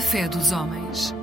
Fé dos homens.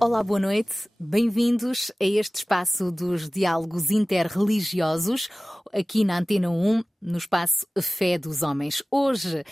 Olá, boa noite. Bem-vindos a este espaço dos diálogos interreligiosos, aqui na Antena 1, no espaço Fé dos Homens. Hoje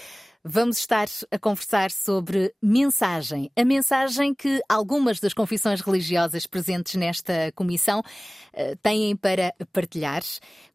vamos estar a conversar sobre mensagem. A mensagem que algumas das confissões religiosas presentes nesta comissão uh, têm para partilhar.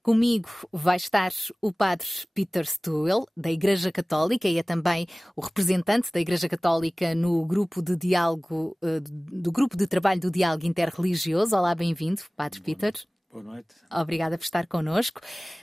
Comigo vai estar o Padre Peter Stuel, da Igreja Católica, e é também o representante da Igreja Católica no grupo de diálogo, uh, do grupo de trabalho do diálogo interreligioso. Olá, bem-vindo, Padre Peter. Boa noite. Obrigada por estar connosco.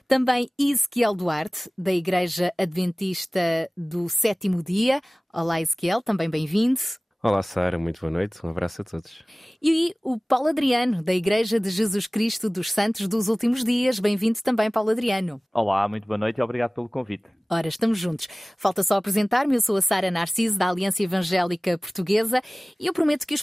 Também Ezequiel Duarte, da Igreja Adventista do Sétimo Dia. Olá, Ezequiel, também bem-vindo. Olá, Sara, muito boa noite, um abraço a todos. E o Paulo Adriano, da Igreja de Jesus Cristo dos Santos dos Últimos Dias. Bem-vindo também, Paulo Adriano. Olá, muito boa noite e obrigado pelo convite. Ora, estamos juntos. Falta só apresentar-me. Eu sou a Sara Narciso, da Aliança Evangélica Portuguesa, e eu prometo que os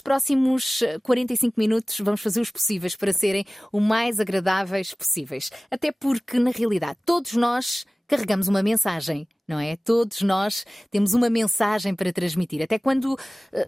próximos 45 minutos vamos fazer os possíveis para serem o mais agradáveis possíveis. Até porque, na realidade, todos nós carregamos uma mensagem, não é? Todos nós temos uma mensagem para transmitir. Até quando uh,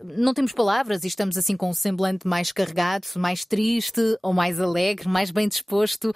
não temos palavras e estamos assim com um semblante mais carregado, mais triste ou mais alegre, mais bem disposto.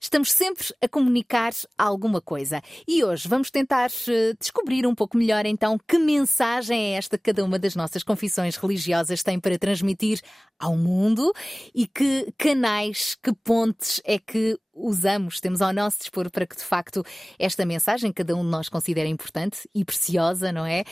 Estamos sempre a comunicar alguma coisa. E hoje vamos tentar uh, descobrir um pouco melhor então que mensagem é esta que cada uma das nossas confissões religiosas tem para transmitir ao mundo e que canais, que pontes é que usamos, temos ao nosso dispor para que de facto esta mensagem cada um de nós considere importante e preciosa, não é?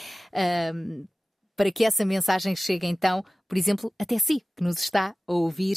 Para que essa mensagem chegue então, por exemplo, até si, que nos está a ouvir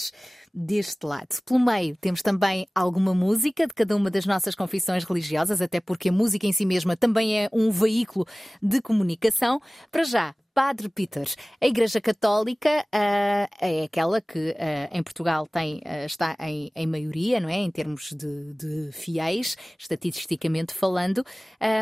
deste lado. Pelo meio, temos também alguma música de cada uma das nossas confissões religiosas, até porque a música em si mesma também é um veículo de comunicação. Para já, Padre Peter, a Igreja Católica uh, é aquela que uh, em Portugal tem, uh, está em, em, maioria, não é? Em termos de, de fiéis, estatisticamente falando,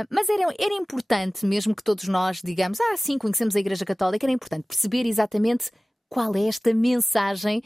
mas era, era importante, mesmo que todos nós digamos, ah, sim, conhecemos a Igreja Católica, era importante perceber exatamente qual é esta mensagem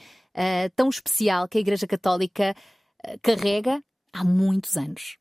tão especial que a Igreja Católica carrega há muitos anos.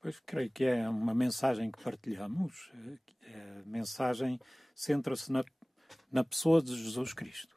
Pois creio que é uma mensagem que partilhamos. A mensagem centra-se na, na pessoa de Jesus Cristo.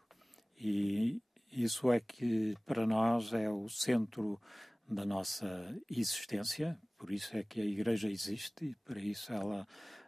E isso é que para nós é o centro da nossa existência, por isso é que a Igreja existe e para isso ela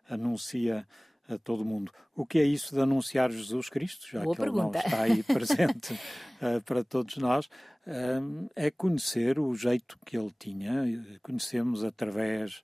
anuncia a todo mundo. O que é isso de anunciar Jesus Cristo, já Boa que pergunta. ele não está aí presente uh, para todos nós, uh, é conhecer o jeito que ele tinha, conhecemos através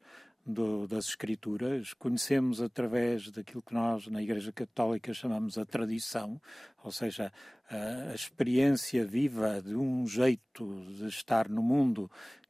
do, das Escrituras, conhecemos através daquilo que nós na Igreja Católica chamamos a tradição, ou seja, a, a experiência viva de um jeito de estar no mundo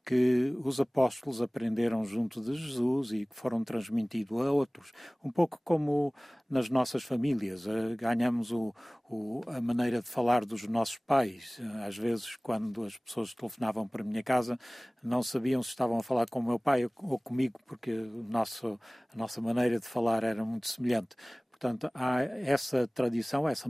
que os apóstolos aprenderam junto de Jesus e que foram transmitidos a outros. Um pouco como nas nossas famílias. Eh, ganhamos o, o, a maneira de falar dos nossos pais. Eh, às vezes, quando as pessoas telefonavam para a minha casa, não sabiam se estavam a falar com o meu pai ou comigo, porque nosso, a nossa maneira de falar era muito semelhante. Portanto, há essa tradição, essa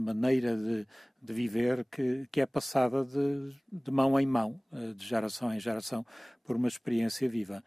maneira de, de viver que, que é passada de, de, mão em mão, eh, de geração em geração, por uma experiência viva.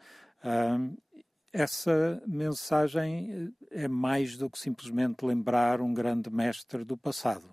essa mensagem eh, é mais do que simplesmente lembrar um grande mestre do passado,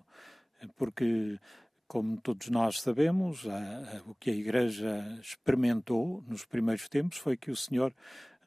porque, como todos nós sabemos, o que a Igreja experimentou nos primeiros tempos foi que o Senhor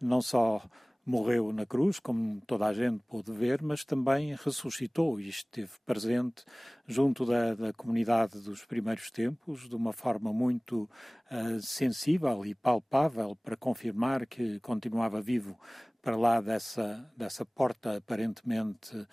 não só morreu na cruz, como toda a gente pôde ver, mas também ressuscitou e esteve presente junto da, da comunidade dos primeiros tempos de uma forma muito uh, sensível e palpável para confirmar que continuava vivo para lá dessa, dessa porta aparentemente uh,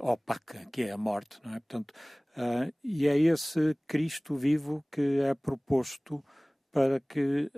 opaca que é a morte. Não é? Portanto, uh, e é esse Cristo vivo que é proposto para que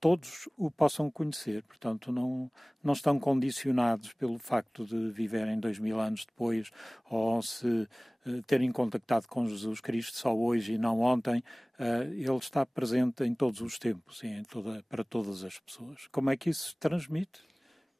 todos o possam conhecer. Portanto, não, não estão condicionados pelo facto de viverem dois mil anos depois ou se uh, terem contactado com Jesus Cristo só hoje e não ontem. Uh, ele está presente em todos os tempos e toda, para todas as pessoas. Como é que isso se transmite?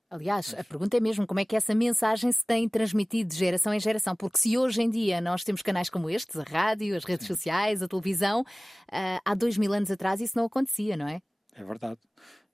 Aliás, a pergunta é mesmo como é que essa mensagem se tem transmitido de geração em geração, porque se hoje em dia nós temos canais como estes, a rádio, as redes sociais, a televisão, uh, há dois mil anos atrás isso não acontecia, não é? É verdade.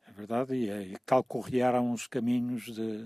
É verdade, e, e calcorrearam os caminhos de,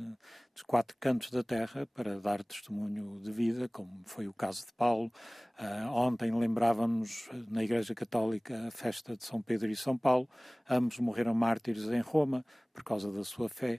dos quatro cantos da terra para dar testemunho de vida, como foi o caso de Paulo. Uh, ontem lembrávamos na Igreja Católica a festa de São Pedro e São Paulo. Ambos morreram mártires em Roma por causa da sua fé.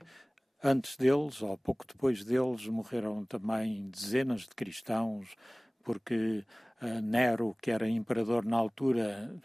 Antes deles, ou pouco depois deles, morreram também dezenas de cristãos, porque uh, Nero, que era imperador na altura,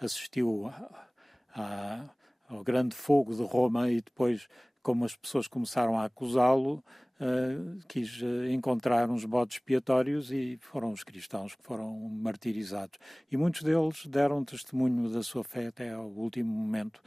assistiu a, a, ao grande fogo de Roma e depois como as pessoas começaram a acusá-lo, uh, quis uh, encontrar uns bodes expiatórios e foram os cristãos que foram martirizados. E muitos deles deram testemunho da sua fé até ao último momento,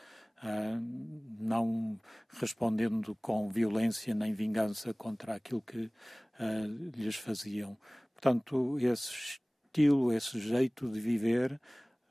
uh, não respondendo com violência nem vingança contra aquilo que lhes faziam. Portanto, esse estilo, esse jeito de viver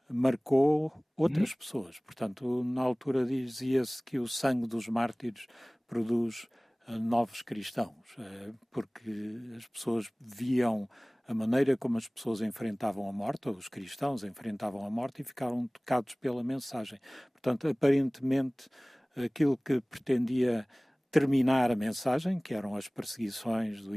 marcou outras uhum. pessoas. Portanto, na altura dizia-se que o sangue dos mártires produz uh, novos cristãos, uh, porque as pessoas viam a maneira como as pessoas enfrentavam a morte, ou os cristãos enfrentavam a morte, e ficaram tocados pela mensagem. Portanto, aparentemente, aquilo que pretendia terminar a mensagem, que eram as perseguições do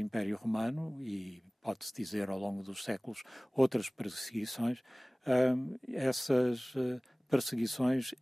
Império Romano, e pode-se dizer ao longo dos séculos outras perseguições, essas uh, perseguições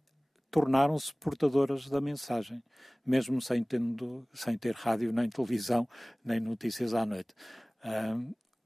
tornaram-se portadoras da mensagem, mesmo sem, tendo, sem ter rádio, nem televisão, nem notícias à noite.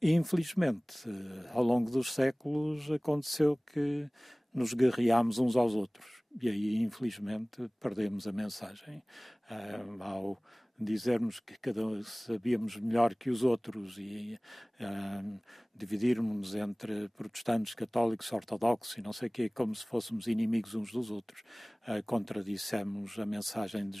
e, infelizmente, uh, ao longo dos séculos, aconteceu que nos guerreámos uns aos outros. E aí, infelizmente, perdemos a mensagem. Uh, ao dizermos que cada um sabíamos melhor que os outros e uh, dividirmos entre protestantes, católicos, ortodoxos e não sei o quê, como se fôssemos inimigos uns dos outros, uh, contradissemos a mensagem de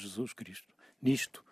Jesus Cristo. Nisto,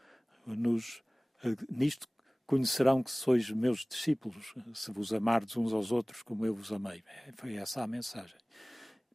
nos, uh, nisto conhecerão que sois meus discípulos, se vos amardes uns aos outros como eu vos amei. É, foi essa a mensagem.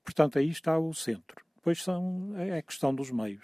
Portanto, aí está o centro. Depois são, é a questão dos meios.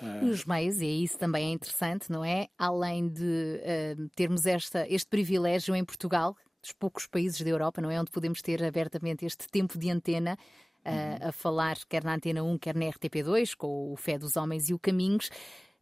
Uh... Os meios, e isso também é interessante, não é? Além de uh, termos esta, este privilégio em Portugal, dos poucos países da Europa, não é? Onde podemos ter abertamente este tempo de antena uh, uhum. a falar, quer na Antena 1, quer na RTP2, com o Fé dos Homens e o Caminhos.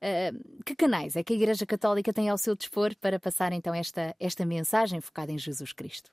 Uh, que canais é que a Igreja Católica tem ao seu dispor para passar então esta, esta mensagem focada em Jesus Cristo?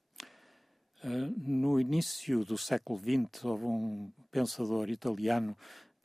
No início do século XX, houve um pensador italiano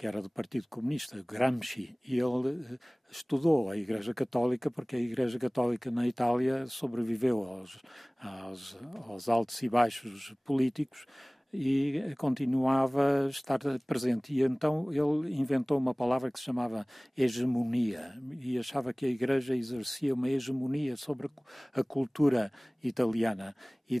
que era do Partido Comunista, Gramsci, e ele eh, estudou a Igreja Católica porque a Igreja Católica na Itália sobreviveu aos, aos, aos altos e baixos políticos e continuava a estar presente. E então ele inventou uma palavra que se chamava hegemonia e achava que a Igreja exercia uma hegemonia sobre a cultura italiana e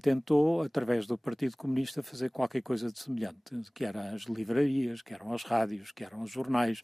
tentou, através do Partido Comunista, fazer qualquer coisa de semelhante, que eram as livrarias, que eram as rádios, que eram os jornais.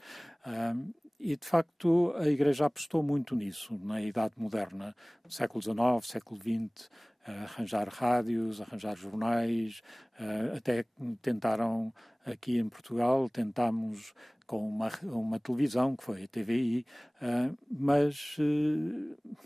e, de facto, a Igreja apostou muito nisso na Idade Moderna, século XIX, século XX, arranjar rádios, arranjar jornais, até tentaram aqui em Portugal, tentámos com uma, uma televisão, que foi a TVI, eh, mas uh,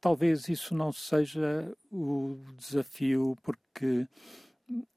talvez isso não seja o desafio, porque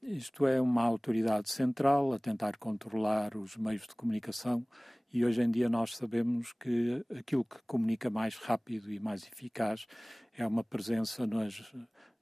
isto é uma autoridade central a tentar controlar os meios de comunicação e hoje em dia nós sabemos que aquilo que comunica mais rápido e mais eficaz é uma presença nas,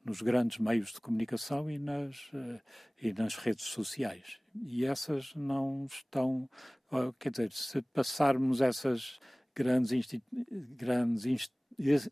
nos grandes meios de comunicação e nas, uh, e nas redes sociais. E essas não estão. Uh, quer dizer, se passarmos essas grandes, grandes,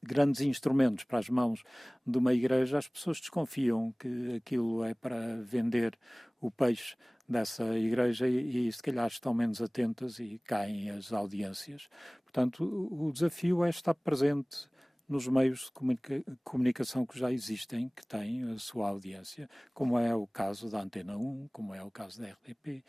grandes instrumentos para as mãos de uma igreja, as pessoas desconfiam que aquilo é para vender o peixe dessa igreja e, e se calhar estão menos atentas e caem as audiências. Portanto, o desafio é estar presente nos meios de comunica comunicação que já existem, que têm a sua audiência, como é o caso da Antena 1, como é o caso da RTP. Uh,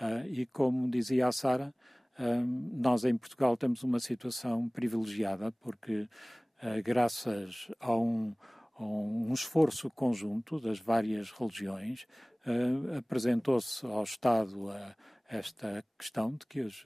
ah, e como dizia a Sara, uh, nós em Portugal temos uma situação privilegiada, porque uh, graças a um, a um, esforço conjunto das várias religiões, apresentou-se ao Estado esta questão de que as,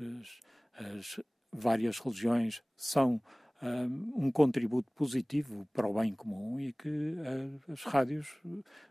as várias religiões são um contributo positivo para o bem comum e que uh, as rádios,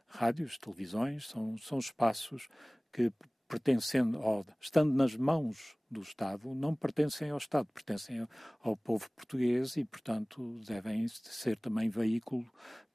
rádios, televisões, são, são espaços que pertencendo, ou estando nas mãos do Estado, não pertencem ao Estado, pertencem ao povo português e, portanto, devem ser também veículo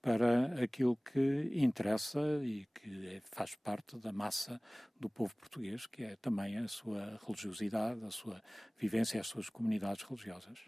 para aquilo que interessa e que é, faz parte da massa do povo português, que é também a sua religiosidade, a sua vivência, as suas comunidades religiosas.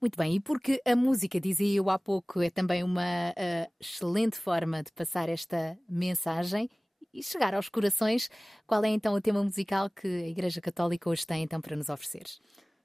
Muito bem, e porque a música, dizia eu há pouco, é também uma uh, excelente forma de passar esta mensagem e chegar aos corações, qual é então o tema musical que a Igreja Católica hoje tem então para nos oferecer?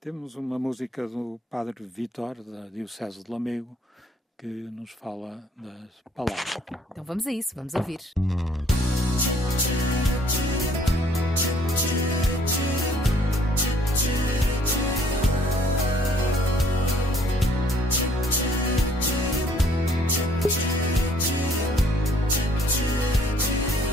Temos uma música do Padre Vitor, da Diocese de Lamego, que nos fala das palavras. Então vamos a isso, vamos ouvir.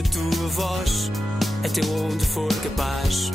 A tua voz até onde for capaz.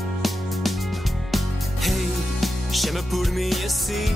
Hey, chama por mim assim.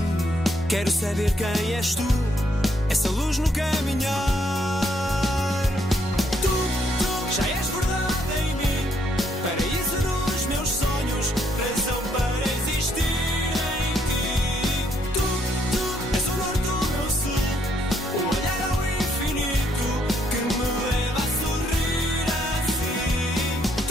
Quero saber quem és tu, essa luz no caminhar.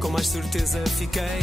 Com mais certeza fiquei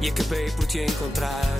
e acabei por te encontrar.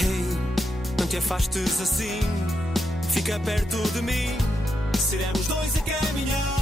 Hey, não te afastes assim, fica perto de mim, seremos dois a caminhar.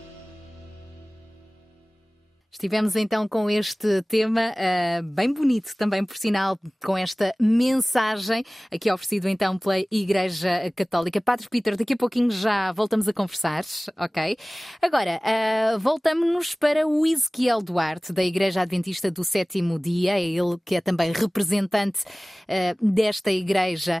Estivemos então com este tema uh, bem bonito, também por sinal, com esta mensagem aqui oferecido então pela Igreja Católica. Padre Peter, daqui a pouquinho já voltamos a conversar, ok? Agora, uh, voltamos para o Ezequiel Duarte, da Igreja Adventista do Sétimo Dia, é ele que é também representante uh, desta igreja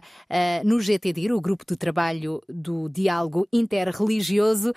no GTDIR, o Grupo de Trabalho do Diálogo Interreligioso.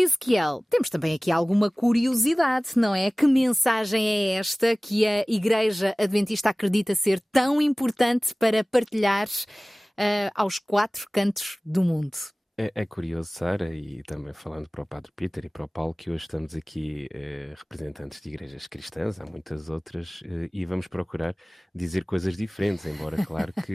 Ezequiel, temos também aqui alguma curiosidade, não é? Que mensagem é esta que a Igreja Adventista acredita ser tão importante para partilhar uh, aos quatro cantos do mundo? É, é curioso, Sara, e também falando para o Padre Peter e para o Paulo, que hoje estamos aqui eh, representantes de igrejas cristãs, há muitas outras, eh, e vamos procurar dizer coisas diferentes, embora, claro que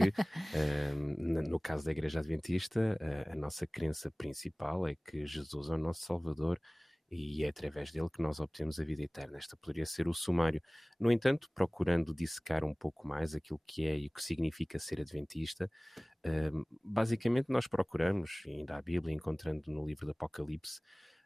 eh, no caso da Igreja Adventista, a, a nossa crença principal é que Jesus é o nosso Salvador e é através dele que nós obtemos a vida eterna. Esta poderia ser o sumário. No entanto, procurando dissecar um pouco mais aquilo que é e o que significa ser adventista, uh, basicamente nós procuramos, ainda a Bíblia, encontrando no livro do Apocalipse,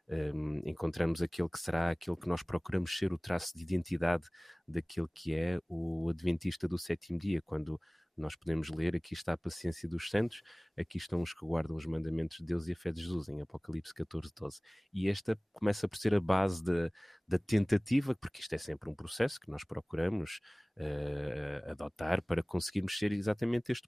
um, encontramos aquele que será aquele que nós procuramos ser o traço de identidade daquele que é o adventista do sétimo dia, quando nós podemos ler, aqui está a paciência dos santos, aqui estão os que guardam os mandamentos de Deus e a fé de Jesus, em Apocalipse 14, 12. E esta começa por ser a base de, da tentativa, porque isto é sempre um processo que nós procuramos uh, adotar para conseguirmos ser exatamente este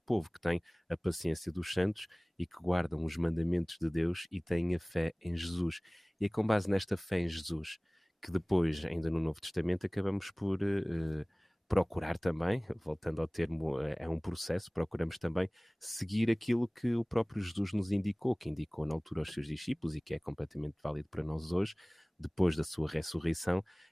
povo que tem a paciência dos santos e que guardam os mandamentos de Deus e têm a fé em Jesus. E é com base nesta fé em Jesus que depois, ainda no Novo Testamento, acabamos por. Uh, procurar também, voltando ao termo, eh, é um processo, procuramos também seguir aquilo que o próprio Jesus nos indicou, que indicou na altura aos seus discípulos e que é completamente válido para nós hoje, depois da sua ressurreição,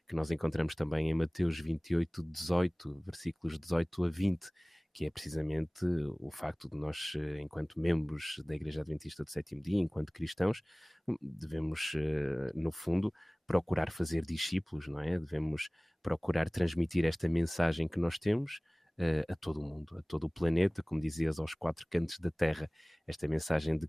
que nós encontramos também em Mateus 28, 18, versículos 18 a 20, que é precisamente o facto de nós, eh, enquanto membros da Igreja Adventista do Sétimo Dia, enquanto cristãos, hum, devemos, eh, no fundo, procurar fazer discípulos, não é? Devemos procurar transmitir esta mensagem que nós temos uh, a todo o mundo, a todo o planeta, como dizias, aos quatro cantos da Terra, esta mensagem de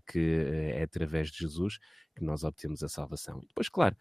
que uh, é através de Jesus que nós obtemos a salvação. E depois, claro,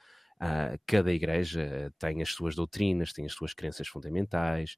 cada igreja tem as suas doutrinas, tem as suas crenças fundamentais,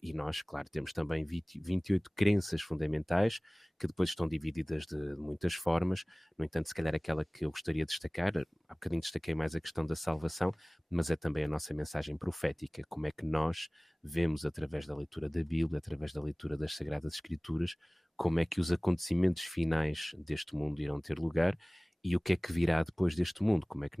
e nós, claro, temos também 20, 28 crenças fundamentais que depois estão divididas de, de, muitas formas. No entanto, se calhar aquela que eu gostaria de destacar, há bocadinho destaquei mais a questão da salvação, mas é também a nossa mensagem profética, como é que nós vemos através da leitura da Bíblia, através da leitura das Sagradas Escrituras, como é que os acontecimentos finais deste mundo irão ter lugar e o que é que virá depois deste mundo, como é que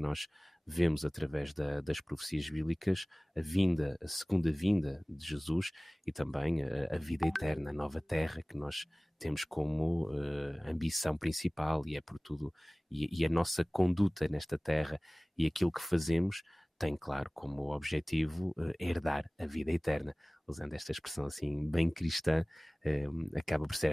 nós vemos através da, das profecias bíblicas a vinda, a segunda vinda de Jesus e também a, a vida eterna, a nova terra que nós temos como uh, ambição principal e é por tudo, e, e a nossa conduta nesta terra e aquilo que fazemos tem, claro, como objetivo uh, herdar a vida eterna. Usando esta expressão assim bem cristã, uh, acaba por ser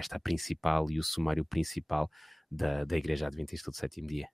esta a principal e o sumário principal da, da Igreja Adventista do Sétimo Dia.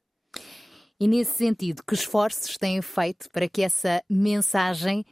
E nesse sentido, que esforços têm feito para que essa mensagem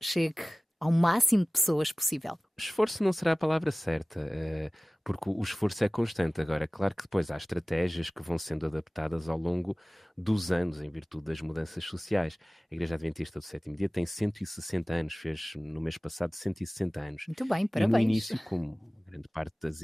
chegue ao máximo de pessoas possível? Esforço não será a palavra certa, eh, porque o esforço é constante. Agora, claro que depois há estratégias que vão sendo adaptadas ao longo dos anos, em virtude das mudanças sociais. A Igreja Adventista do Sétimo Dia tem 160 anos, fez no mês passado 160 anos. Muito bem, parabéns. E no início, como grande parte das,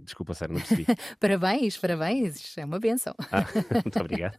Desculpa, Sara, não percebi. parabéns, parabéns, é uma benção. Ah, muito obrigado.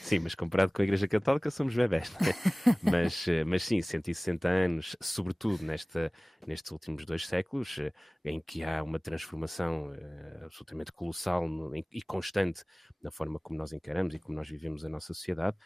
Sim, mas comparado com a Igreja Católica somos bebés, não é? mas, eh, mas sim, 160 anos, sobretudo nesta, nestes últimos dois séculos, eh, em que há uma transformação uh, absolutamente colossal e constante na forma como nós encaramos e como nós vivemos a nossa sociedade,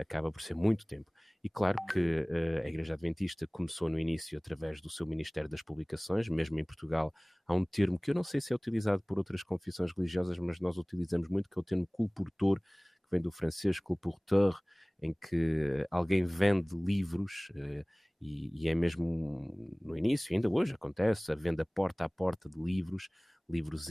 acaba por ser muito tempo. E claro que uh, a Igreja Adventista começou no início através do seu Ministério das Publicações, mesmo em Portugal há um termo que eu não sei se é utilizado por outras confissões religiosas, mas nós utilizamos muito, que é o termo colportor, que vem do francês colporteur, em que alguém vende livros, uh, e, e, é mesmo no início, ainda hoje acontece, a venda porta a porta de livros, livros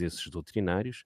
esses doutrinários,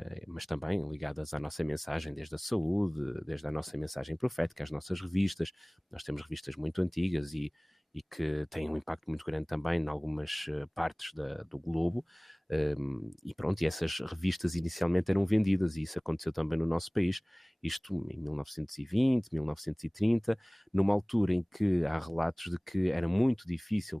mas também ligadas à nossa mensagem, desde a saúde, desde a nossa mensagem profética, as nossas revistas. Nós temos revistas muito antigas e, e que têm um impacto muito grande também em algumas uh, partes da, do globo. Um, e pronto, e essas revistas inicialmente eram vendidas, e isso aconteceu também no nosso país, isto em 1920, 1930, numa altura em que há relatos de que era muito difícil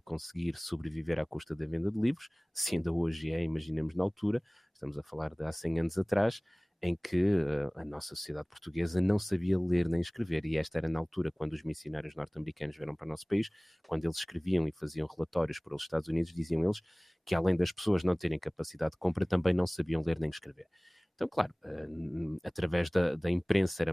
conseguir sobreviver à custa da venda de livros, se ainda hoje é, imaginemos na altura, estamos a falar de há 100 anos atrás, em que uh, a nossa sociedade portuguesa não sabia ler nem escrever. E esta era na altura quando os missionários norte-americanos vieram para o nosso país, quando eles escreviam e faziam relatórios para os Estados Unidos, diziam eles que além das pessoas não terem capacidade de compra, também não sabiam ler nem escrever. Então, claro, uh, através da, da, imprensa era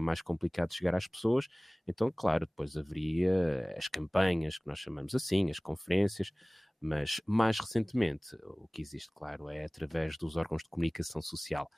mais complicado chegar às pessoas, então, claro, depois haveria as campanhas, que nós chamamos assim, as conferências, mas mais recentemente, o que existe, claro, é através dos órgãos de comunicação social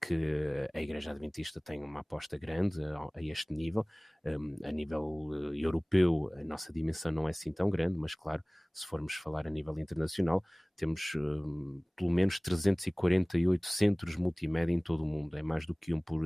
que a Igreja Adventista tem uma aposta grande a, a este nível. Um, a nível uh, europeu, a nossa dimensão não é assim tão grande, mas claro, se formos falar a nível internacional, temos um, pelo menos 348 centros multimédia em todo o mundo, é mais do que um por,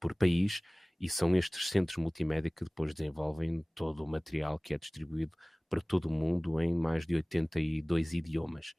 por país, e são estes centros multimédia que depois desenvolvem todo o material que é distribuído para todo o mundo em mais de 82 idiomas.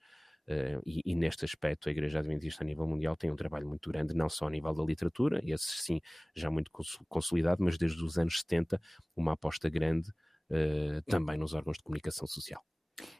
Uh, e, e, neste aspecto a Igreja Adventista a nível mundial tem um trabalho muito grande, não só a nível da literatura, esse sim já muito consolidado, mas desde os anos 70 uma aposta grande uh, também nos órgãos de comunicação social.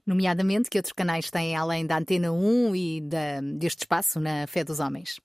Nomeadamente, que outros canais têm além da Antena 1 e da, deste espaço na Fé dos Homens?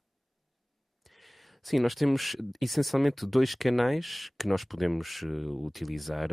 Sim, nós temos essencialmente dois canais que nós podemos uh, utilizar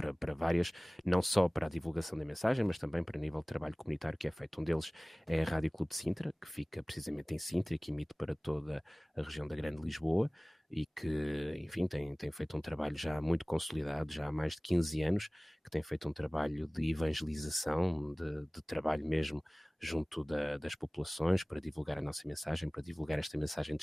para, para, várias, não só para a divulgação da mensagem, mas também para nível de trabalho comunitário que é feito. Um deles é a Rádio Clube de Sintra, que fica precisamente em Sintra e que emite para toda a região da Grande Lisboa e que, enfim, tem, tem feito um trabalho já muito consolidado, já há mais de 15 anos, que tem feito um trabalho de evangelização, de, de trabalho mesmo junto da, das populações para divulgar a nossa mensagem, para divulgar esta mensagem de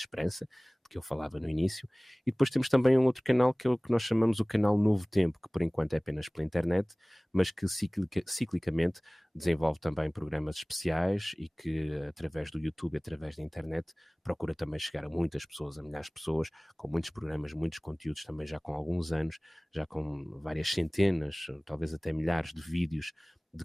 esperança, de que eu falava no início. E depois temos também um outro canal que é o que nós chamamos o canal Novo Tempo, que por enquanto é apenas pela internet, mas que ciclica, ciclicamente desenvolve também programas especiais e que através do YouTube, através da internet, procura também chegar a muitas pessoas, a milhares de pessoas, com muitos programas, muitos conteúdos também já com alguns anos, já com várias centenas, talvez até milhares de vídeos de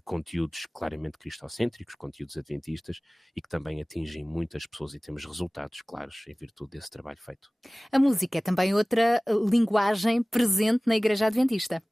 conteúdos claramente cristocêntricos, conteúdos adventistas e que também atingem muitas pessoas e temos resultados claros em virtude desse trabalho feito. A música é também outra eh, linguagem presente na Igreja Adventista.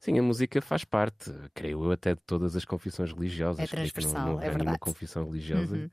Sim, a música faz parte, creio eu, até de todas as confissões religiosas. É transversal, não, não é verdade. nenhuma confissão religiosa uhum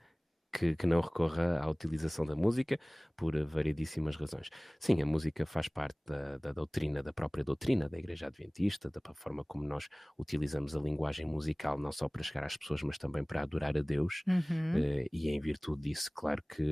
que, que, não recorra à utilização da música por variedíssimas razões. Sim, a música faz parte da, da, doutrina, da própria doutrina da Igreja Adventista, da forma como nós utilizamos a linguagem musical, não só para chegar às pessoas, mas também para adorar a Deus. Uhum. Uh, e em virtude disso, claro que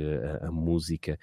a, a música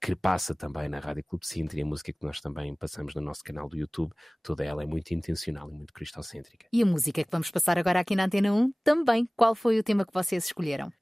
que passa também na Rádio Clube Sintra e a música que nós também passamos no nosso canal do YouTube, toda ela é muito intencional e muito cristocêntrica. E a música que vamos passar agora aqui na Antena 1 também. Qual foi o tema que vocês escolheram?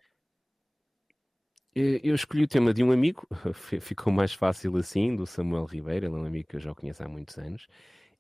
Eh, eu escolhi o tema de um amigo, ficou mais fácil assim, do Samuel Ribeiro, ele é um amigo que eu já conheço há muitos anos,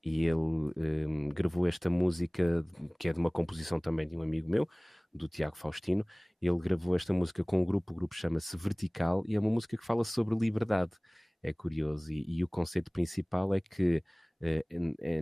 e ele um, gravou esta música, que é de uma composição também de um amigo meu, do Tiago Faustino. Ele gravou esta música com um grupo, o grupo chama-se Vertical, e é uma música que fala sobre liberdade. É curioso, e, e o conceito principal é que é, é,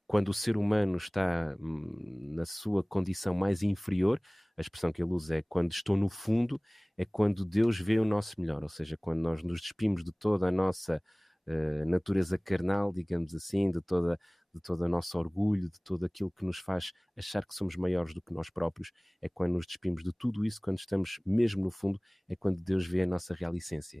quando o ser humano está hum, na sua condição mais inferior, a expressão que ele usa é quando estou no fundo, é quando Deus vê o nosso melhor, ou seja, quando nós nos despimos de toda a nossa uh, natureza carnal, digamos assim, de toda de todo o nosso orgulho, de todo aquilo que nos faz achar que somos maiores do que nós próprios, é quando nos despimos de tudo isso, quando estamos mesmo no fundo, é quando Deus vê a nossa real essência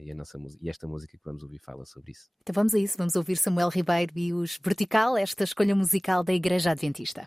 e, a nossa, e esta música que vamos ouvir fala sobre isso. Então vamos a isso, vamos ouvir Samuel Ribeiro e os Vertical, esta escolha musical da Igreja Adventista.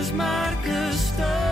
As marcas estão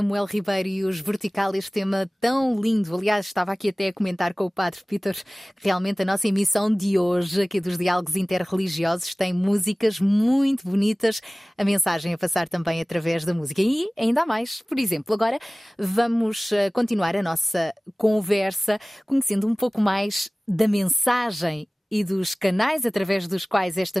Samuel Ribeiro e os Vertical, este tema tão lindo. Aliás, estava aqui até a comentar com o Padre Peter realmente a nossa emissão de hoje, aqui dos Diálogos Interreligiosos, tem músicas muito bonitas, a mensagem a passar também através da música. E ainda mais. Por exemplo, agora vamos eh, continuar a nossa conversa conhecendo um pouco mais da mensagem e dos canais através dos quais esta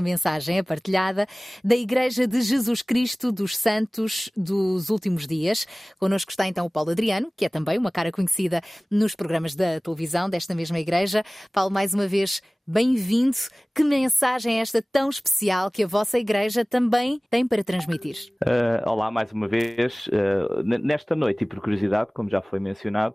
mensagem é partilhada da Igreja de Jesus Cristo dos Santos dos Últimos Dias. Connosco está então o Paulo Adriano, que é também uma cara conhecida nos programas da televisão desta mesma igreja. Paulo, mais uma vez, bem-vindo. Que mensagem é esta tão especial que a vossa igreja também tem para transmitir? Uh, olá, mais uma vez. Uh, nesta noite, e por curiosidade, como já foi mencionado,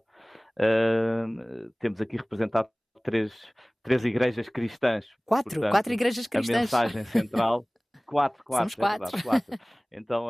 uh, temos aqui representado três, três igrejas cristãs. Quatro, Portanto, quatro igrejas cristãs. A mensagem central. quatro, quatro. Somos quatro. É verdade, quatro. Então,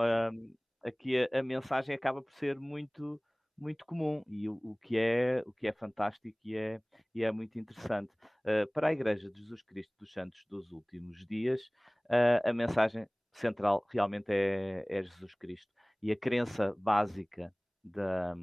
aqui a, a, mensagem acaba por ser muito, muito comum e o, o, que, é, o que é fantástico e é, e é muito interessante. Uh, para a Igreja de Jesus Cristo dos Santos dos Últimos Dias, uh, a mensagem central realmente é, é, Jesus Cristo. E a crença básica da,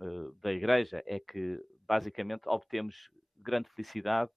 uh, da Igreja é que, basicamente, obtemos grande felicidade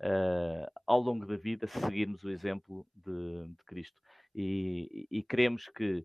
uh, ao longo da vida se seguirmos o exemplo de, de, Cristo. E, e, queremos que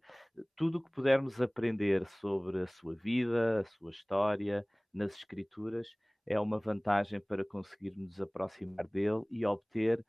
tudo o que pudermos aprender sobre a sua vida, a sua história, nas escrituras, é uma vantagem para conseguirmos nos aproximar dele e obter,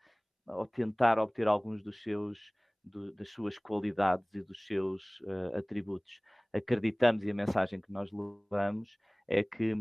ou tentar obter alguns dos seus, das suas qualidades e dos seus uh, atributos. Acreditamos e a mensagem que nós levamos é que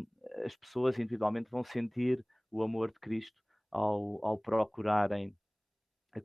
as pessoas individualmente vão sentir o amor de Cristo ao, ao procurarem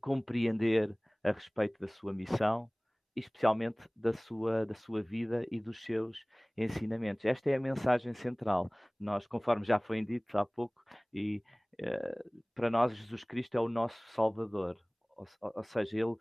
compreender a respeito da sua missão especialmente da sua, da sua vida e dos seus ensinamentos. Esta é a mensagem central. Nós, conforme já foi dito há pouco, e uh, para nós Jesus Cristo é o nosso Salvador, ou, ou seja, Ele uh,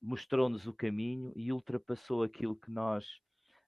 mostrou-nos o caminho e ultrapassou aquilo que nós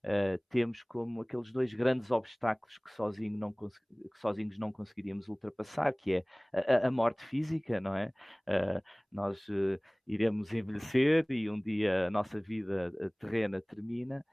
uh, temos como aqueles dois grandes obstáculos que, sozinho não que sozinhos não conseguiríamos ultrapassar, que é a, a morte física, não é? Uh, nós uh, iremos envelhecer e um dia a nossa vida terrena termina.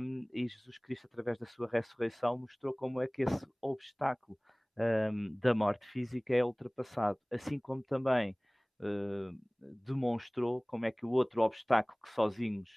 Um, e Jesus Cristo, através da sua ressurreição, mostrou como é que esse obstáculo um, da morte física é ultrapassado, assim como também uh, demonstrou como é que o outro obstáculo que sozinhos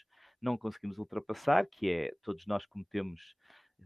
não conseguimos ultrapassar, que é todos nós cometemos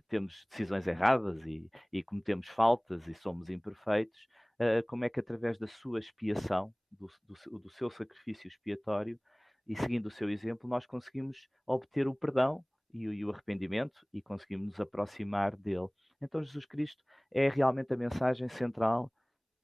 temos decisões erradas e, e cometemos faltas e somos imperfeitos, uh, como é que através da sua expiação, do, do, do, seu sacrifício expiatório e seguindo o seu exemplo, nós conseguimos obter o perdão e, e o arrependimento e conseguimos nos aproximar dele. Então Jesus Cristo é realmente a mensagem central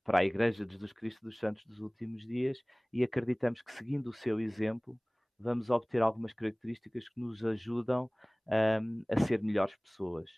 para a Igreja de Jesus Cristo dos Santos dos últimos dias e acreditamos que seguindo o seu exemplo, vamos obter algumas características que nos ajudam um, a ser melhores pessoas.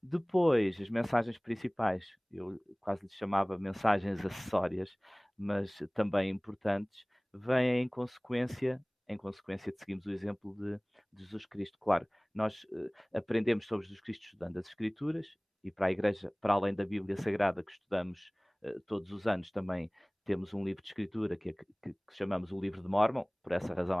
Depois, as mensagens principais, eu quase lhes chamava mensagens acessórias, mas também importantes, vêm em consequência, em consequência de seguirmos o exemplo de, de Jesus Cristo. Claro, nós uh, aprendemos sobre Jesus Cristo estudando as Escrituras e para a Igreja, para além da Bíblia Sagrada que estudamos uh, todos os anos, também temos um livro de escritura que, é, que, que, chamamos o livro de Mormon, por essa razão,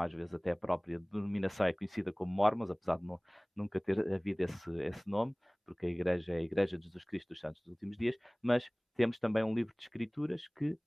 às vezes, até a própria denominação é conhecida como Mormons, apesar de não, nunca ter havido esse, esse nome, porque a igreja é a Igreja de Jesus Cristo dos Santos dos Últimos Dias, mas temos também um livro de escrituras que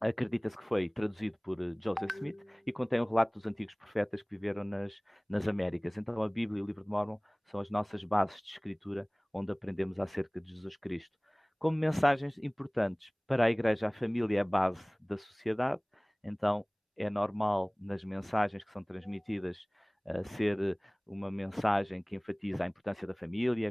acredita-se que foi traduzido por eh, Joseph Smith e contém um relato dos antigos profetas que viveram nas, nas Américas. Então, a Bíblia e o livro de Mormon são as nossas bases de escritura onde aprendemos acerca de Jesus Cristo como mensagens importantes. Para a Igreja, a família é a base da sociedade, então é normal nas mensagens que são transmitidas uh, ser uma mensagem que enfatiza a importância da família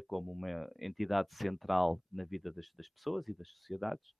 como uma entidade central na vida das, das pessoas e das sociedades.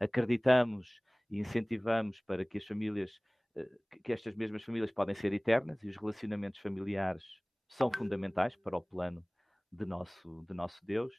Acreditamos e incentivamos para que as famílias, uh, que estas mesmas famílias podem ser eternas e os relacionamentos familiares são fundamentais para o plano de nosso, de nosso Deus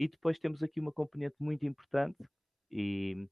e depois temos aqui uma componente muito importante e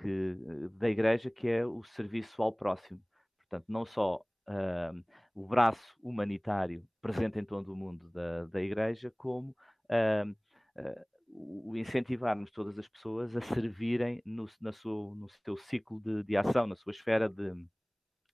que, da igreja, que é o serviço ao próximo. Portanto, não só uh, o braço humanitário presente em todo o mundo da, da igreja, como uh, uh, o incentivarmos todas as pessoas a servirem no, na sua, no seu ciclo de, de ação, na sua esfera de,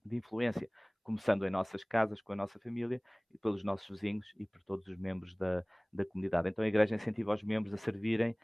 de influência começando em nossas casas, com a nossa família, e pelos nossos vizinhos e por todos os membros da, da comunidade. Então a Igreja incentiva os membros a servirem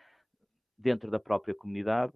dentro da própria comunidade,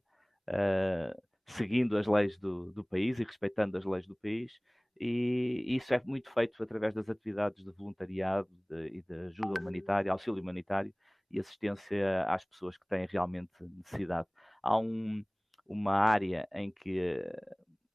uh, seguindo as leis do, do, país e respeitando as leis do país. E isso é muito feito através das atividades de voluntariado de, e de ajuda humanitária, auxílio humanitário e assistência às pessoas que têm realmente necessidade. Há um, uma área em que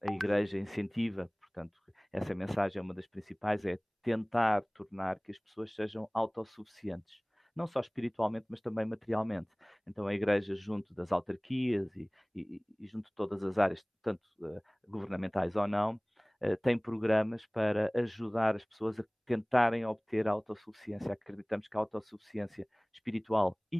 a Igreja incentiva, portanto, essa mensagem é uma das principais, é tentar tornar que as pessoas sejam autossuficientes, não só espiritualmente, mas também materialmente. Então a Igreja, junto das autarquias e, e, e junto de todas as áreas, tanto uh, governamentais ou não, uh, tem programas para ajudar as pessoas a tentarem obter a autossuficiência. Acreditamos que a autossuficiência espiritual e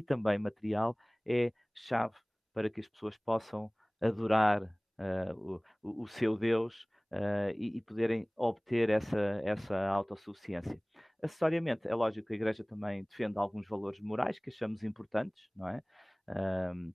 também material é chave para que as pessoas possam adorar uh, o, o seu Deus uh, e, e, poderem obter essa, essa autossuficiência. Acessoriamente, é lógico que a Igreja também defende alguns valores morais que achamos importantes, não é? Uh,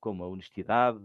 como a honestidade,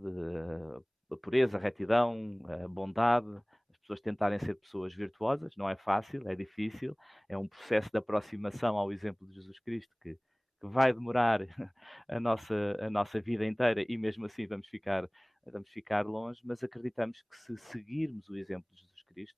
a pureza, a retidão, a bondade, as pessoas tentarem ser pessoas virtuosas, não é fácil, é difícil, é um processo de aproximação ao exemplo de Jesus Cristo que, que vai demorar a nossa, a nossa vida inteira e mesmo assim vamos ficar vamos ficar longe, mas acreditamos que se seguirmos o exemplo de Jesus Cristo,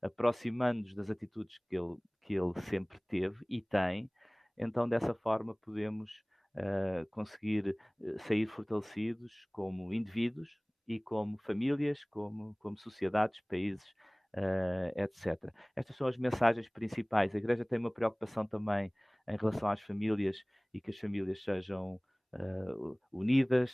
aproximando-nos das atitudes que ele, que ele sempre teve e tem, então dessa forma podemos uh, conseguir eh, sair fortalecidos como indivíduos e como famílias, como, como sociedades, países, uh, etc. Estas são as mensagens principais. A Igreja tem uma preocupação também em relação às famílias e que as famílias sejam uh, unidas,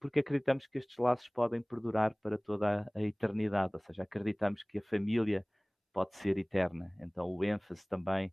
porque acreditamos que estes laços podem perdurar para toda a, eternidade, ou seja, acreditamos que a família pode ser eterna. Então, o ênfase também,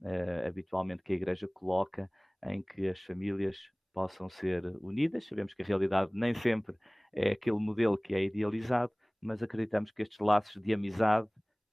uh, habitualmente, que a Igreja coloca em que as famílias possam ser unidas. Sabemos que a realidade nem sempre é aquele modelo que é idealizado, mas acreditamos que estes laços de amizade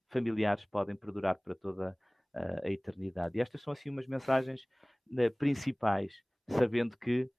familiares podem perdurar para toda a, a eternidade. E estas são assim umas mensagens né, principais, sabendo que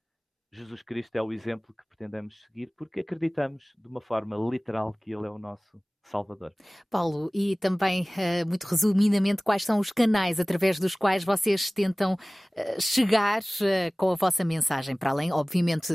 Jesus Cristo é o exemplo que pretendemos seguir, porque acreditamos de uma forma literal que Ele é o nosso Salvador. Paulo, e também, uh, muito resumidamente, quais são os canais através dos quais vocês tentam uh, chegar uh, com a vossa mensagem, para além, obviamente,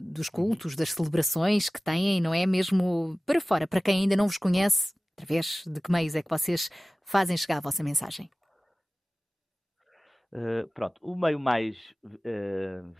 dos cultos, das celebrações que têm, não é mesmo para fora, para quem ainda não vos conhece, através de que meios é que vocês fazem chegar a vossa mensagem? Pronto, o meio mais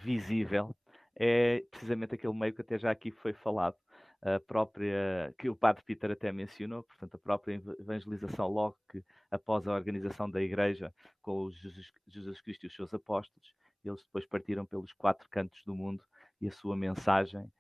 visível é precisamente aquele meio que até já aqui foi falado, a própria, que o Padre Peter até mencionou, portanto, a própria evangelização, logo que após a organização da Igreja com Jesus, Jesus Cristo e os seus apóstolos, eles depois partiram pelos quatro cantos do mundo e a sua mensagem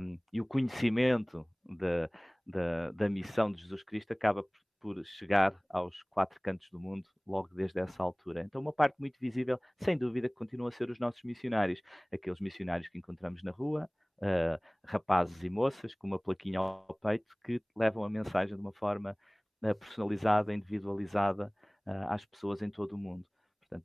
um, e o conhecimento da, da, da, missão de Jesus Cristo acaba por chegar aos quatro cantos do mundo logo desde essa altura. Então, uma parte muito visível, sem dúvida, que continua a ser os nossos missionários, aqueles missionários que encontramos na rua, uh, rapazes e moças com uma plaquinha ao peito que levam a mensagem de uma forma uh, personalizada, individualizada uh, às pessoas em todo o mundo. Portanto,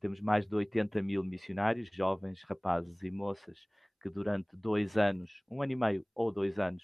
temos mais de 80 mil missionários, jovens, rapazes e moças, que durante dois anos, um ano e meio ou dois anos,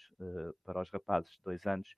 para os rapazes, dois anos,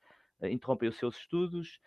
interrompem os seus estudos,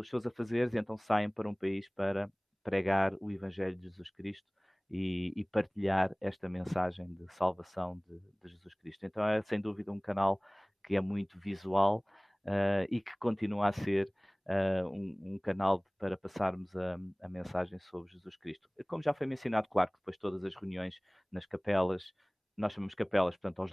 os seus afazeres e então saem para um país para pregar o Evangelho de Jesus Cristo e, e, partilhar esta mensagem de salvação de, de, Jesus Cristo. Então é sem dúvida um canal que é muito visual uh, e que continua a ser uh, um, um, canal para passarmos a, a, mensagem sobre Jesus Cristo. Como já foi mencionado, claro que depois todas as reuniões nas capelas, nós chamamos capelas, portanto, aos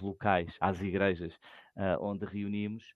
locais, às igrejas uh, onde reunimos,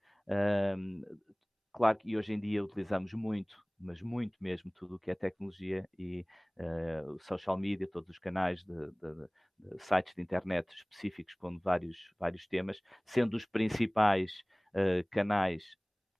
claro que hoje em dia utilizamos muito mas muito mesmo, tudo o que é tecnologia e uh, social media, todos os canais de, de, de, sites de internet específicos com vários, vários temas, sendo os principais uh, canais,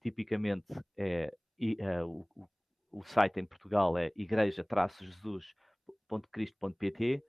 tipicamente, é, uh, o, o, site em Portugal é igreja-jesus.cristo.pt.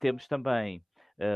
temos também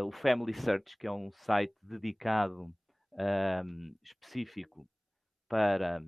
o Family Search, que é um site dedicado específico para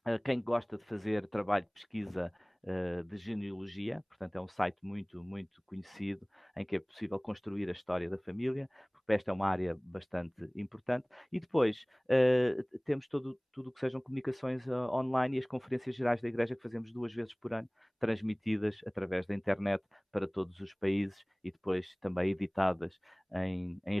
quem gosta de fazer trabalho de pesquisa uh, de genealogia, portanto é um site muito, muito conhecido em que é possível construir a história da família, esta é uma área bastante importante. E depois uh, temos todo, tudo o que sejam comunicações uh, online e as conferências gerais da Igreja que fazemos duas vezes por ano, transmitidas através da internet para todos os países e depois também editadas em, em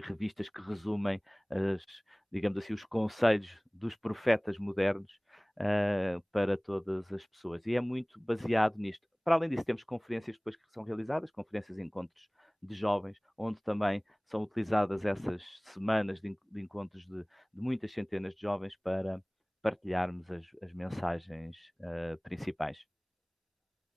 revistas que resumem as, digamos assim, os conselhos dos profetas modernos uh, para todas as pessoas. E é muito baseado nisto. Para além disso, temos conferências depois que são realizadas, conferências e encontros de jovens, onde também são utilizadas essas semanas de, de encontros de, de, muitas centenas de jovens para partilharmos as, as mensagens uh, principais.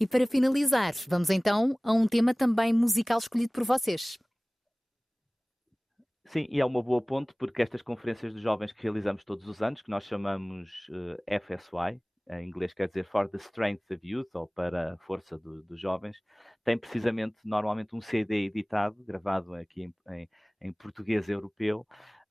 E para finalizar, vamos então a um tema também musical escolhido por vocês. Sim, e é uma boa ponte, porque estas conferências de jovens que realizamos todos os anos, que nós chamamos uh, eh, FSY, em inglês quer dizer For the Strength of Youth, ou para a força do, dos jovens, tem precisamente normalmente um CD editado, gravado aqui em, em, em português europeu,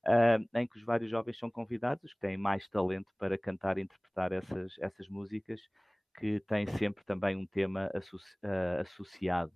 uh, em que os vários jovens são convidados, os que têm mais talento para cantar e interpretar essas, essas músicas, que têm sempre também um tema associ, uh, associado.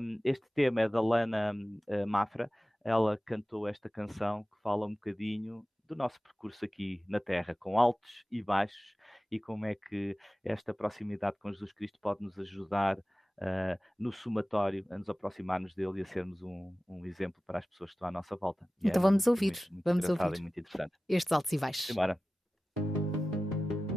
Um, este tema é da Lana uh, Mafra, ela cantou esta canção que fala um bocadinho do nosso percurso aqui na Terra, com altos e baixos, e como é que esta proximidade com Jesus Cristo pode nos ajudar uh, no somatório a nos aproximarmos dele e a sermos um, um exemplo para as pessoas que estão à nossa volta. E é então é vamos muito, ouvir, muito, muito vamos ouvir muito interessante. estes altos e baixos. Embora.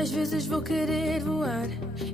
Às vezes vou querer voar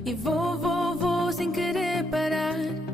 e vou, vou, vou sem querer parar.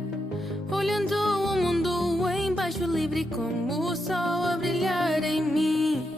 Olhando o mundo embaixo, livre como o sol a brilhar em mim.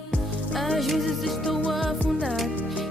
Às vezes estou a afundar,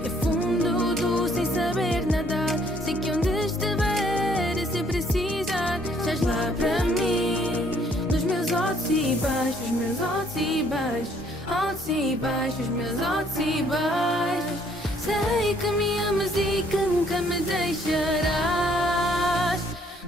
e fundo do sem saber nadar. Sei que onde estiver, se precisar, estás lá para mim. Nos meus altos e baixos, meus altos e baixos, altos e baixos, meus altos e baixos. Sei que me amas e que nunca me deixarás.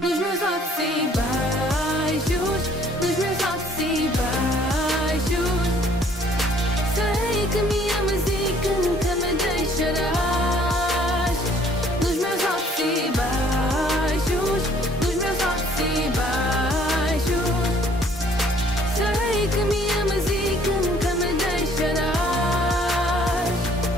Nos meus altos e baixos,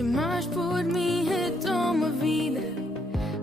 frias, chamas por mim, retoma a vida.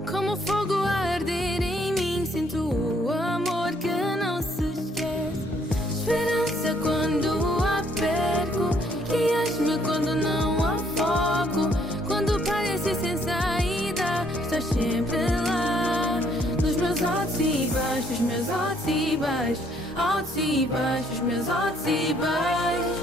Como fogo a arder em mim, sinto o amor que não se esquece. Esperança quando a perco, guias-me quando não há foco. Quando parece sem saída, estás sempre lá. Nos meus altos e baixos, meus altos e baixos, altos e baixos, meus altos e baixos.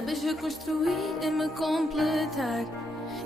Sabes reconstruir e me completar.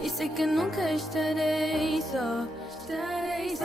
E sei que nunca estarei só, estarei só.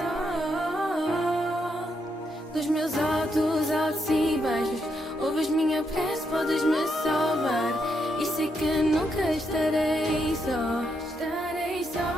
Dos meus altos, altos e baixos, ouves minha prece, podes me salvar. E sei que nunca estarei só, estarei só.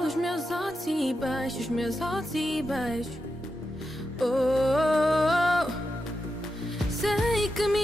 Dos meus altos e baixos, meus altos e baixos. Oh, oh, oh. Sei que me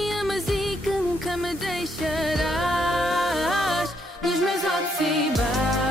me deixarás. Nos meus altos e baixos,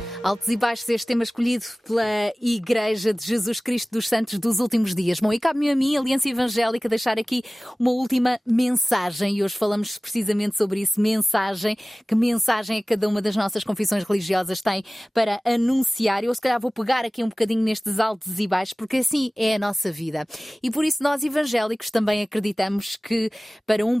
Altos e baixos, este tema escolhido pela Igreja de Jesus Cristo dos Santos dos últimos dias. Bom, e cabe-me a mim, Aliança Evangélica, deixar aqui uma última mensagem e hoje falamos precisamente sobre isso. Mensagem. Que mensagem é cada uma das nossas confissões religiosas tem para anunciar? Eu, se calhar, vou pegar aqui um bocadinho nestes altos e baixos, porque assim é a nossa vida. E por isso, nós evangélicos também acreditamos que para um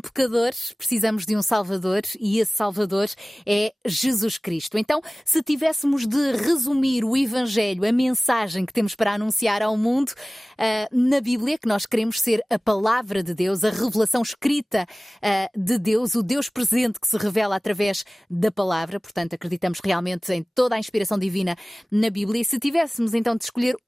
pecador precisamos de um Salvador e esse Salvador é Jesus Cristo. Então, se tivéssemos de resumir o Evangelho, a mensagem que temos para anunciar ao mundo ah, na Bíblia, que nós queremos ser a palavra de Deus, a revelação escrita ah, de Deus, o Deus presente que se revela através da palavra. Portanto, acreditamos realmente em toda a inspiração divina na Bíblia. E se tivéssemos então de escolher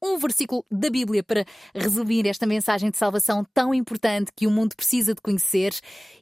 um versículo da Bíblia para resumir esta mensagem de salvação tão importante que o mundo precisa de conhecer,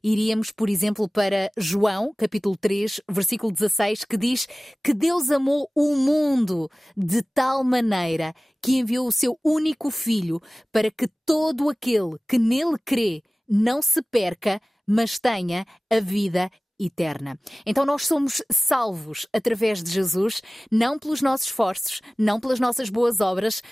iríamos, por exemplo, para João, capítulo 3, versículo 16, que diz que Deus amou o mundo de tal maneira que enviou o seu único filho para que todo aquele que nele crê não se perca, mas tenha a vida eterna. Então nós somos salvos através de Jesus, não pelos nossos esforços, não pelas nossas boas obras,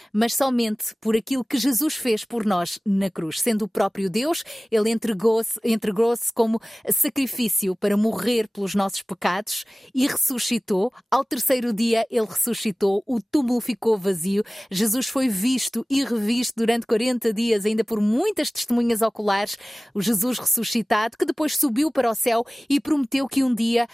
mas somente por aquilo que Jesus fez por nós na cruz. Sendo o próprio Deus, ele entregou-se entregou como sacrifício para morrer pelos nossos pecados e ressuscitou. Ao terceiro dia ele ressuscitou, o túmulo ficou vazio. Jesus foi visto e revisto durante 40 dias, ainda por muitas testemunhas oculares, o Jesus ressuscitado, que depois subiu para o céu e prometeu prometeu que um dia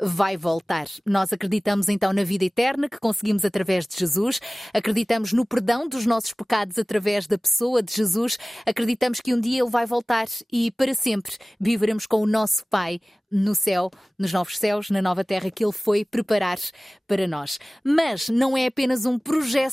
vai voltar. Nós acreditamos então na vida eterna que conseguimos através de Jesus, acreditamos no perdão dos nossos pecados através da pessoa de Jesus, acreditamos que um dia ele vai voltar e para sempre viveremos com o nosso Pai no céu, nos novos céus, na nova terra que Ele foi preparar para nós. Mas não é apenas um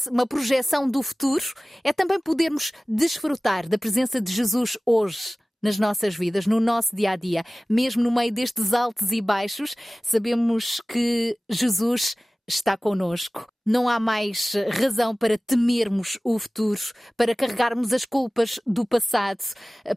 uma projeção do futuro, é também podermos desfrutar da presença de Jesus hoje nas nossas vidas, no nosso dia a dia, mesmo no meio destes altos e baixos, sabemos que Jesus está conosco. Não há mais razão para temermos o futuro, para carregarmos as culpas do passado,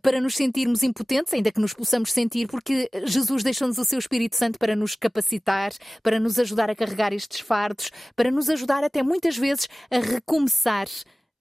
para nos sentirmos impotentes, ainda que nos possamos sentir, porque Jesus deixou-nos o seu Espírito Santo para nos capacitar, para nos ajudar a carregar estes fardos, para nos ajudar até muitas vezes a recomeçar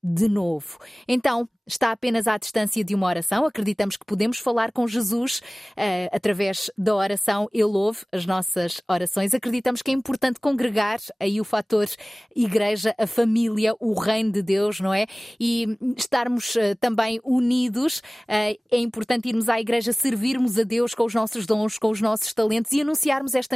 de novo. Então, está apenas à distância de uma oração. Acreditamos que podemos falar com Jesus uh, através da oração. Ele ouve as nossas orações. Acreditamos que é importante congregar aí o fator igreja, a família, o reino de Deus, não é? E estarmos uh, também unidos. Uh, é importante irmos à igreja, servirmos a Deus com os nossos dons, com os nossos talentos e anunciarmos esta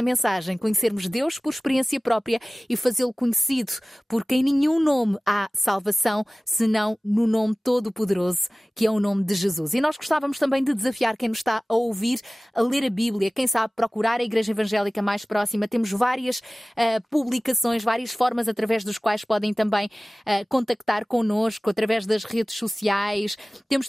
mensagem. Conhecermos Deus por experiência própria e fazê-lo conhecido, porque em nenhum nome há salvação senão no nome todo poderoso, que é o nome de Jesus. E nós gostávamos também de desafiar quem nos está a ouvir a ler a Bíblia, quem sabe procurar a Igreja Evangélica mais próxima. Temos várias uh, publicações, várias formas através dos quais podem também uh, contactar connosco, através das redes sociais. Temos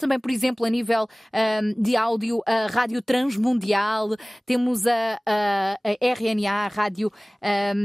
também, por exemplo, a nível uh, de áudio, a Rádio Transmundial, temos a, a, a RNA, a Rádio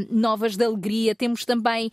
Novas da Alegria, temos também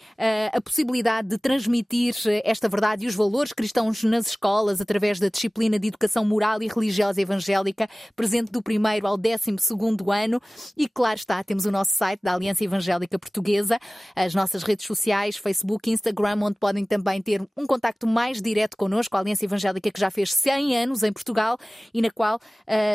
a possibilidade de transmitir esta verdade e os valores cristãos nas escolas através da disciplina de educação moral e religiosa evangélica, presente do primeiro ao décimo segundo ano. E claro está, temos o nosso site da Aliança Evangélica Portuguesa, as nossas redes sociais, Facebook, Instagram, onde podem também ter um contacto mais direto connosco, a Aliança Evangélica que já fez 100 anos em Portugal e na qual uh,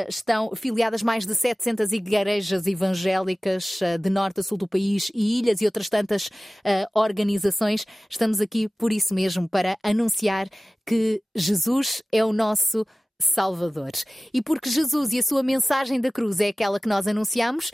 estão filiadas mais de 700 igrejas evangélicas uh, de norte a sul do país e ilhas e outras tantas uh, organizações. Estamos aqui por isso mesmo, para anunciar que Jesus é o nosso Salvador. E porque Jesus e a sua mensagem da cruz é aquela que nós anunciamos,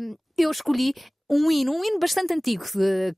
hum, eu escolhi um hino, um hino bastante antigo,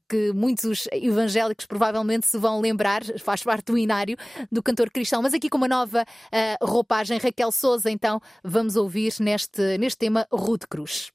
que muitos evangélicos provavelmente se vão lembrar, faz parte do inário do cantor cristão, mas aqui com uma nova uh, roupagem, Raquel Souza, então vamos ouvir neste, neste tema Rude Cruz.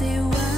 as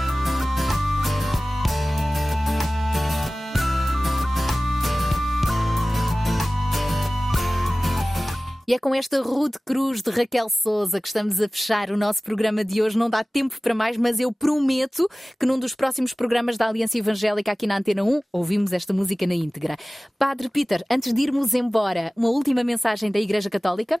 E é com esta rude cruz de Raquel Souza que estamos a fechar o nosso programa de hoje. Não dá tempo para mais, mas eu prometo que num dos próximos programas da Aliança Evangélica aqui na Antena 1 ouvimos esta música na íntegra. Padre Peter, antes de irmos embora, uma última mensagem da Igreja Católica?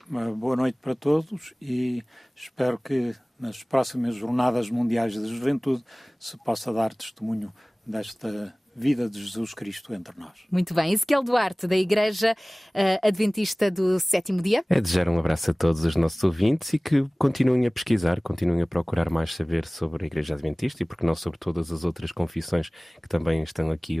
Uma boa noite para todos e espero que nas próximas Jornadas Mundiais da Juventude se possa dar testemunho desta vida de Jesus Cristo entre nós. Muito bem. Ezequiel Duarte, da Igreja uh, Adventista do Sétimo Dia. É desejar um abraço a todos os nossos ouvintes e que continuem a pesquisar, continuem a procurar mais saber sobre a Igreja Adventista e, porque não, sobre todas as outras confissões que também estão aqui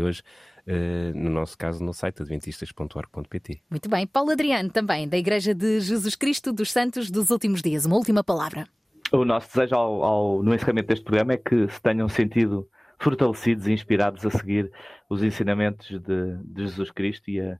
hoje. uh, no nosso caso, no site adventistas.org.pt. Muito bem. Paulo Adriano, também, da Igreja de Jesus Cristo dos Santos dos Últimos Dias. Uma última palavra. O nosso desejo ao, ao, no encerramento deste programa é que se tenham sentido fortalecidos e inspirados a seguir os ensinamentos de, de Jesus Cristo e a,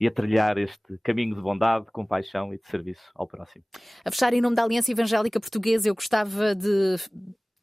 e a trilhar este caminho de bondade, de compaixão e de serviço ao próximo. A fechar em nome da Aliança Evangélica Portuguesa, eu gostava de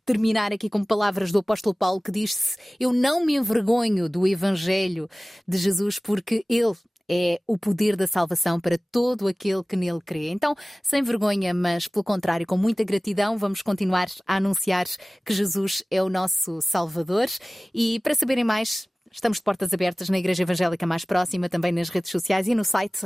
terminar aqui com palavras do apóstolo Paulo que disse: Eu não me envergonho do Evangelho de Jesus porque ele é o poder da salvação para todo aquele que nele crê. Então, sem vergonha, mas pelo contrário, com muita gratidão, vamos continuar a anunciar que Jesus é o nosso Salvador. E para saberem mais, Estamos de portas abertas na Igreja Evangélica mais próxima, também nas redes sociais e no site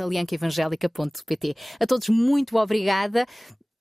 aliancaevangélica.pt. A todos, muito obrigada.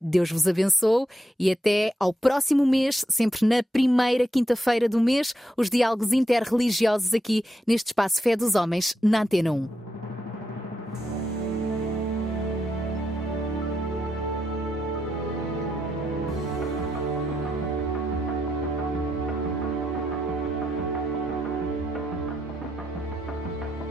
Deus vos abençoe e até ao próximo mês, sempre na primeira quinta-feira do mês, os diálogos interreligiosos aqui neste espaço Fé dos Homens, na Antena 1.